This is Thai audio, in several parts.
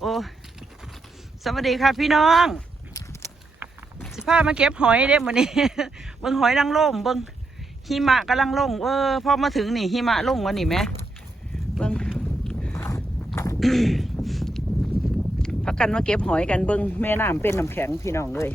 โอ้สวัสดีค่ะพี่น้อง สิพามาเก็บหอยเด้มื้อนี้เบิ่งหอยนางรมเบิ่งหิมะกำลังลงเออพอมาถึงนี่หิมะลงวะนี่แหมเบิ่งพักกันมาเก็บหอยกันเบิ่งแม่น้ำเป็นน้ำแข็งพี่น้องเลย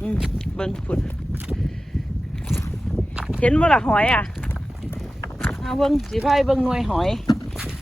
อืมเบิ่งพุ่นเห็นบ่ละหอยอะเอาเบิ่งสิพายเบิ่งหน่วยหอย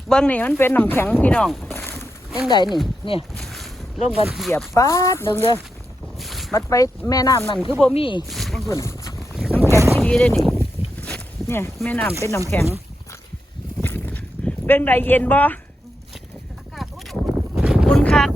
เบิ่งนี่มันเป็นน้ำแข็งพี่น้อง ยังไงนี่เนี่ยลงกันเหยียบป๊าดหนึ่งเด้อมันไปแม่น้ำนั่นคือบ่มีบางคนน้ำแข็งที่ดีเลยนี่ เนี่ยแม่น้ำเป็นน้ำแข็ง เป็นไดเย็นบ่คุณคัก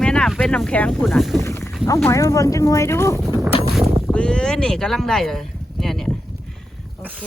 แม่น้ำเป็นน้ำแข็งคุณอะ เอาหอยมาบิ่งจังวยดูปื้อนี่กำลังได้เลย เนี่ยเนี่ยโอเค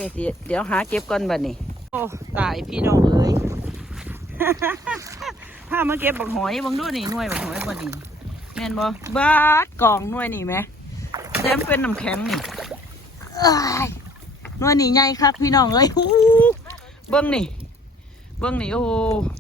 เดี๋ยวหาเก็บก่อนบัดนี้ โอ้ ตายพี่น้องเอ้ยามาเก็บบักหอยบังดูนี่หน่วยบักหอยบ่ดีแม่นบ่บาดกล่องหน่วยนี่ไหมเต็มเป็นน้ำแข็งนี่หน่วยนี่ใหญ่คักพี่น้องเอ้ยฮู้เบิ่งนี่ เบิ่งนี่โอ้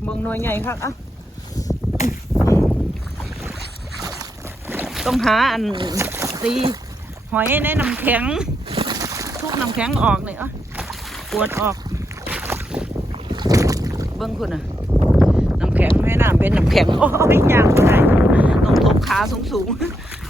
เบิ่งหน่วยใหญ่คักอะต้องหาอันตีหอยในน้ำแข็ง ทุกน้ำแข็งออกนี่อะปวดออก เบิ้งคุณอะ น้ำแข็งแม่น้ำ เป็นน้ำแข็งโอ้ยยากไปต้องทบขาสูงสูง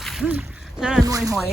ๆนั่นน่ะหน่วยหอย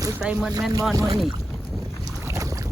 ไปใส่เมือนแม่นบอลหน่วยนี่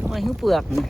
หน่วยหิ้วเปลือกนี่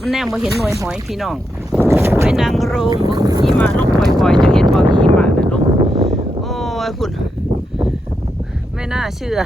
มันแนมมาเห็นหน่วยหอยพี่น้องไปนางโรงบึงหิมะลงปล่อยๆจะเห็นบอหิมะน่ะลงโอ้ยคุณไม่น่าเชื่อ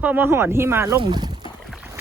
พอมาหอนหิมะลง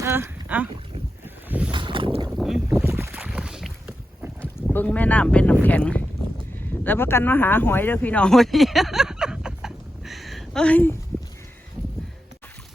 เออเอาอืม เบิ้งแม่น้ำเป็นน้ำแข็ง แล้วพักกันมาหาหอยเด้อพี่น้องวันนี้เอ้ย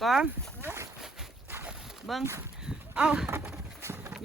ก้องเบิ้งเอา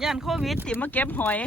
ย่านโควิดติมาเก็บหอย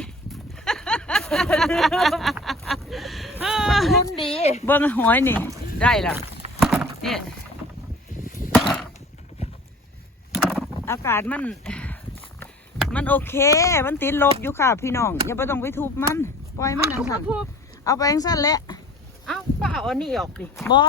คุณดี เบิ้งหอยนี่ ได้และนี่อากาศมันมัน โอเค มันติดลบอยู่ค่ะ พี่น้อง อย่าไปต้องไปทุบมัน ปล่อยมันจังสันพูดเอาไปจังสันแหละเอ้าป้าเอาอันนี้ออกดิบอ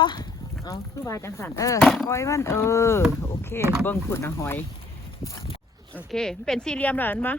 เอ้าคือว่าจังสันเออ ปล่อยมัน เออ โอเค เบิ้งขุดนะหอย โอเค มันเป็นสี่เหลี่ยมแล้วเห็นปะ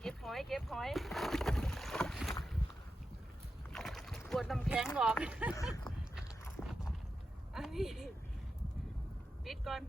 เก็บหอย เก็บหอยปวดน้ำแข็งออก พี่ ปิดก่อน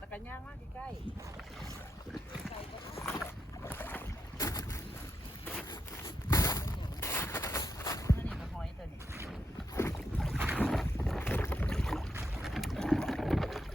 ตะกันย่างมากใกล้ๆใกล้กันอันนี้ก็หอยตัวนี้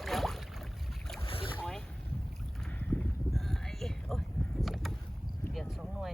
เดี๋ยวเก็บหอย ไอ้โอ๊ยเปลี่ยนสองหน่วย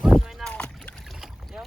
โอ๊ยหน่วยเน่าเดี๋ยว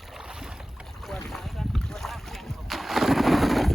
ปวดหอยกันปวดน้ำแข็งออก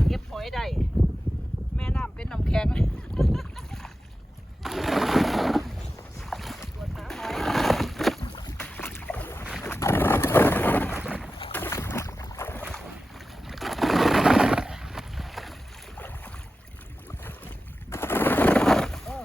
เก็บหอยได้ แม่น้ำเป็นน้ำแข็งปวดน้ำหอยโอ้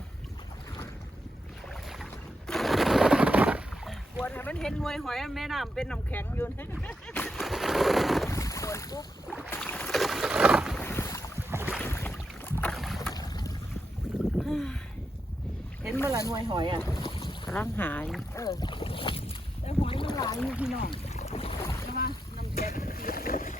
ปวดให้มันเห็นหน่วยหอยแม่น้ำ เป็นน้ำแข็งอยู่นะปวดปุ๊บเห็นเมื่อไรหน่วยหอยอะกำลังหายเออแต่หอยมันหลายอยู่พี่น้องใช่ไหมน้ำแข็ง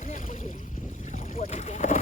เนี่ยกูเห็นปวดน้ำแข็งออก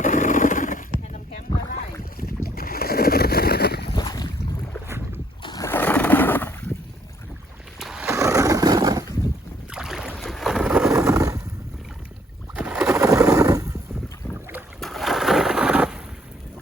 ให้น้ำแข็งมาได้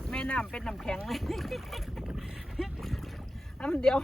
แม่น้ำเป็นน้ำแข็งเลย อันเดียว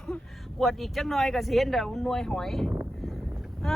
ปวดอีกจังหน่อยก็สิเห็นแต่หน่วยหอยอ่า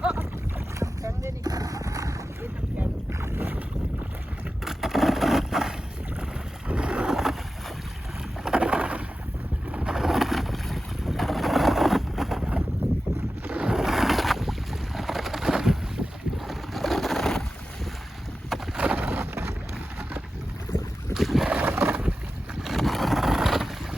เอ้อน้ำแข็งด้วยนี่เห็นน้ำแข็ง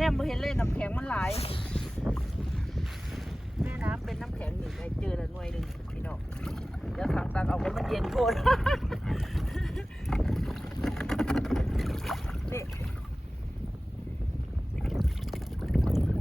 แนมบ่เห็นเลยน้ำแข็งมันหลาย แม่น้ำเป็นน้ำแข็งนี่ได้เจอละหน่วยหนึ่งพี่น้องเดี๋ยวทางตักเอาก็มันเย็นโคตรนี่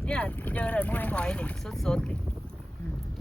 เนี่ยเจอละหน่วยหอยนี่สดๆนี่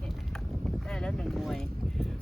นี่ได้แล้วหนึ่งหน่วย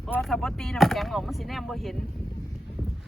เพราะว่าถ้าบ่ตีน้ำแข็งออกมันสิแนมบ่เห็น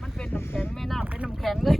มันเป็นน้ำแข็งแม่น้ำเป็นน้ำแข็งเลย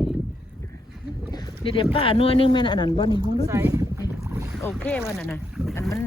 นี่เดี๋ยวป้าหน่วยนึงแม่นอันนั้นบ่นี่มองดูใส่โอเคบ่นั่นน่ะอันมัน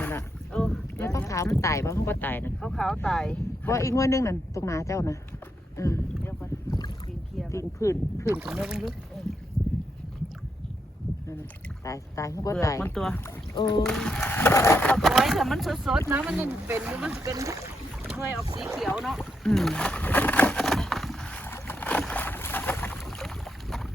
มันละ เออ เดี๋ยวขาวๆมันตายบ่มันบ่ตายน่ะเขาขาวๆตายบ่อีกหน่วยนึงนั่นตรงหน้าเจ้าน่ะอืมเดี๋ยวก่อนตีนเคลียร์ตีก่อนนพื้นพื้นของแม่เบิ่งดูนั่นน่ะตายตายมันเปบ่ลือกตายมันตัวโอ้เอาไว้ถ้ามันสดๆนะมันยังเป็นหรือมันเป็นหน่วยออกสีเขียวเนาะอืม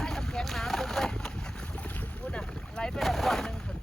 ให้น้ำแข็งน้ำปุ๊บเลยพูดน่ะไหลไปละก่อนหนึ่งพุ่น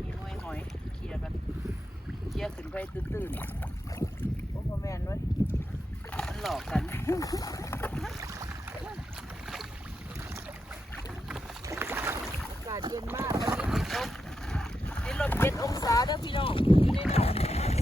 มีหน่วยหอยเคลียร์กันเคลียร์ขึ้นไปตื้นๆโอ้พ่อแม่นเว้ยมันหลอกกัน อากาศเย็นมากวันนี้ติดลบติดลบ เจ็ดองศาเด้อพี่น้องอยู่ในหนอง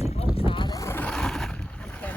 สิบองศาเล้น้ำแข็ง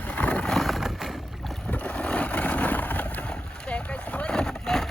แต่ใกล้สิเมื่อจะน้ำแข็ง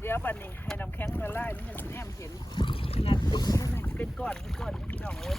เดี๋ยวบัดนี้ให้น้ำแข็งละลายมันจะแนมเห็นขนาดเป็นก้อนเป็นก้อนพี่น้องเอ้ย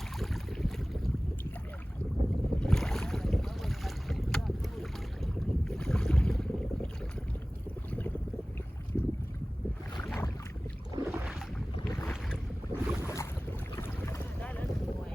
ได้แล้วหนึ่งหน่วย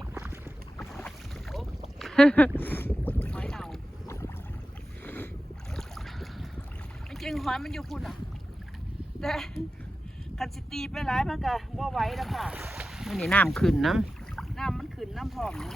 โอ้ หอยเน่าจริงๆหอยมันอยู่พุ่นอะ แต่กันสิตีไปหลายมันก็บ่ไหวแล้วค่ะนี่น้ำขึ้นน้น้ำมันขึ้นน้ำพองนี่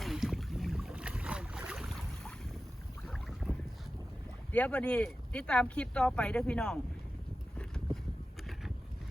เดี๋ยวบัดนี้ติดตามคลิปต่อไปเด้อพี่น้อง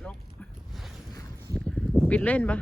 ลงำปิดเล่นปะ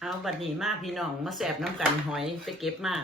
เอาบัดนี้มาพี่น้องมาแสบน้ำกันหอยไปเก็บมา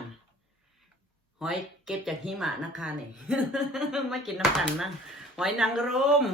หอยเก็บจากหิมะนะคะนี่ มากินน้ำกันนะหอยนางรม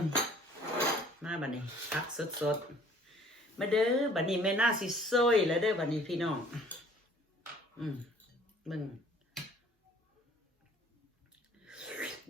มาบัดนี้พักสดๆมาเด้อบัดนี้แม่น่าสิซอยแล้วเด้อบัดนี้พี่น้อง อืมมึง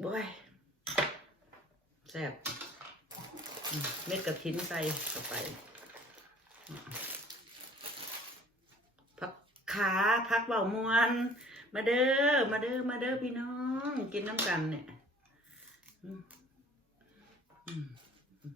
บอยแซ่บเม็ดกระถินใส่เข้าไป ขาผักเบามวน มาเด้อมาเด้อมาเด้อพี่น้อง กินน้ำกันเนี่ยอืมอืมอืม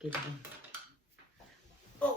กินกันโอ้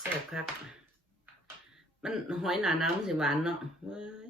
แซ่บครับ มันหอยหนาหนาวมันสิหวานเนาะเว้ย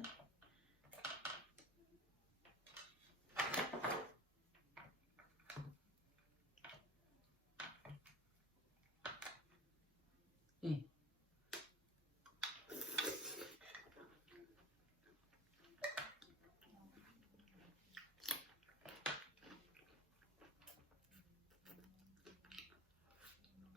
นี่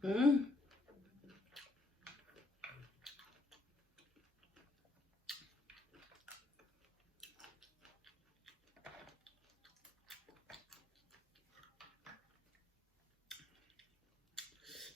อืม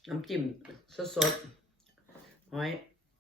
น้ำจิ้มสดๆหอย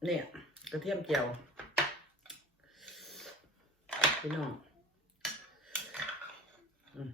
เนี่ย กระเทียมเจียวพี่น้องอืม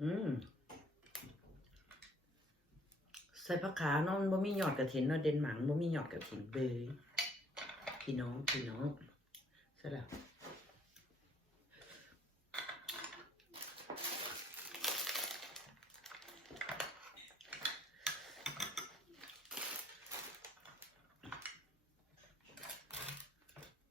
อืมใส่ผักขานาะมันบ่มีหยอดกระถินเนาะเดนหมังบ่มีหยอดกระถินเบยพี่น้องพี่น้องใช่แล้ว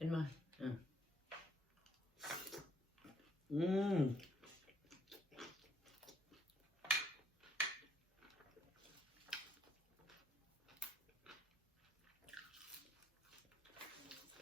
อ มาอะ อืม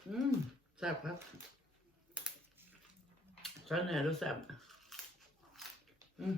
อืมแซ่บครับฉันเนี่ยรู้แซ่บอืม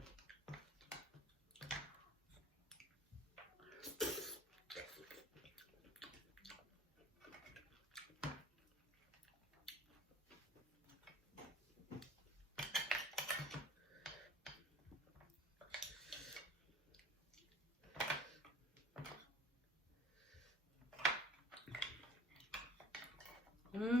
อืม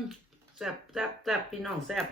แซ่บแซ่บแซ่บพี่น้องแซ่บ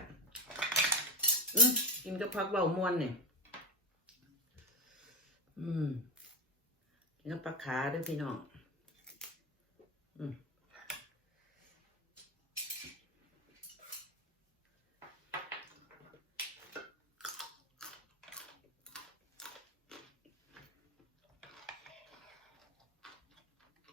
อืมกินกับผักเบามวนเนี่ยอืมกินกับปลาขาด้วยพี่น้อง อื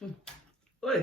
อืมเอ้ย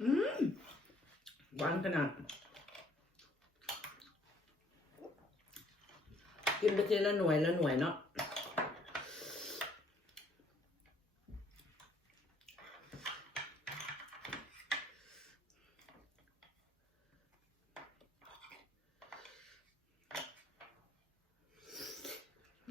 อืมหวานขนาด กินไปทีละหน่วยละหน่วยเนาะ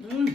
อืม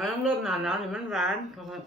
ถ้าต้องเริ่มหนาวหนาวเนี่ยมันร้านพราะว่า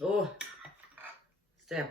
โอ้แซ่บ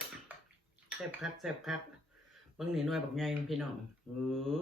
แซ่บคักแซ่บคัก เบิ่งนี่น้อยบักใหญ่พี่น้องเออ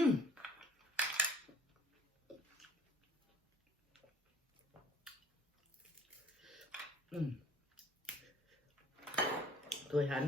ม ถ้วยหัน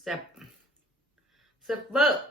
แซ่บแซ่บเบอร์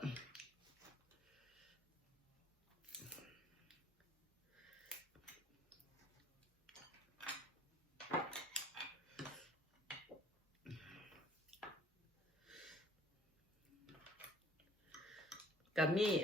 กับนี่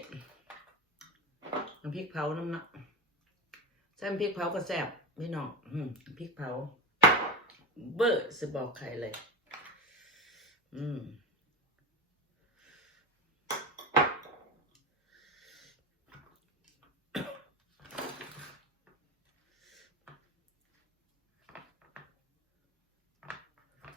น้ำพริกเผาน้ำหนักใส่น้ำพริกเผาก็แซบ พี่น้องพริกเผา เบอร์สบอกใครเลย อืม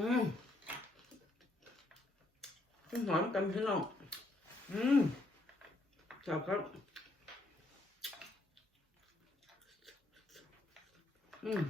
อืมหอมกันพี่น้องอืมจับครับอืม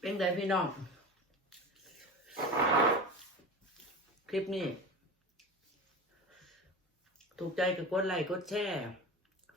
เป็นไงพี่น้อง คลิปนี้ ถูกใจก็กดไลค์กดแชร์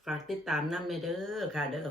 ฝากติดตามน้ำเดอร์ค่ะเด้อ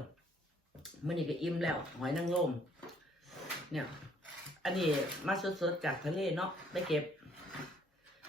มันนี่ก็อิ่มแล้ว หอยนางรมเนี่ย อันนี้มาสดๆจากทะเลเนาะไปเก็บ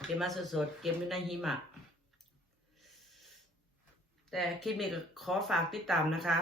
เก็บมาสดๆเก็บอยู่ในหิมะ แต่คลิปนี้ก็ขอฝากติดตามนะคะ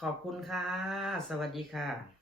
ขอบคุณค่ะ สวัสดีค่ะ